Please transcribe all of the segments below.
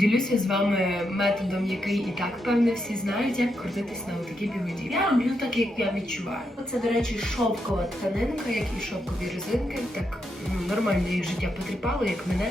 Поділюся з вами методом, який і так певне всі знають, як крутитись на отакій бігуді. Я роблю так, як я відчуваю. Оце, до речі, шовкова тканинка, як і шовкові резинки. Так ну, нормально їх життя потріпало, як мене.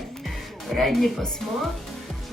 Переднє пасмо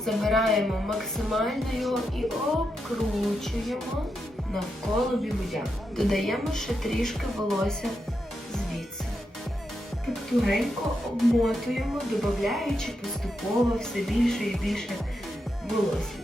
забираємо максимально його і обкручуємо навколо бігудя. Додаємо ще трішки волосся звідси. Так тугенько обмотуємо, додаючи поступово все більше і більше волосся.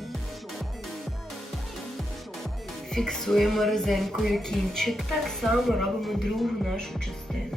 Фіксуємо резинкою кінчик. Так само робимо другу нашу частину.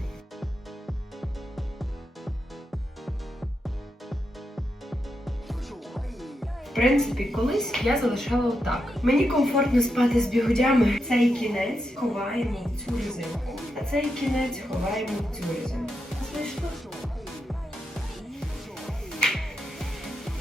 В принципі, колись я залишала отак. Мені комфортно спати з бігудями. Цей кінець ховаємо в цю резинку, а цей кінець ховаємо в цю резинку.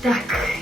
Так,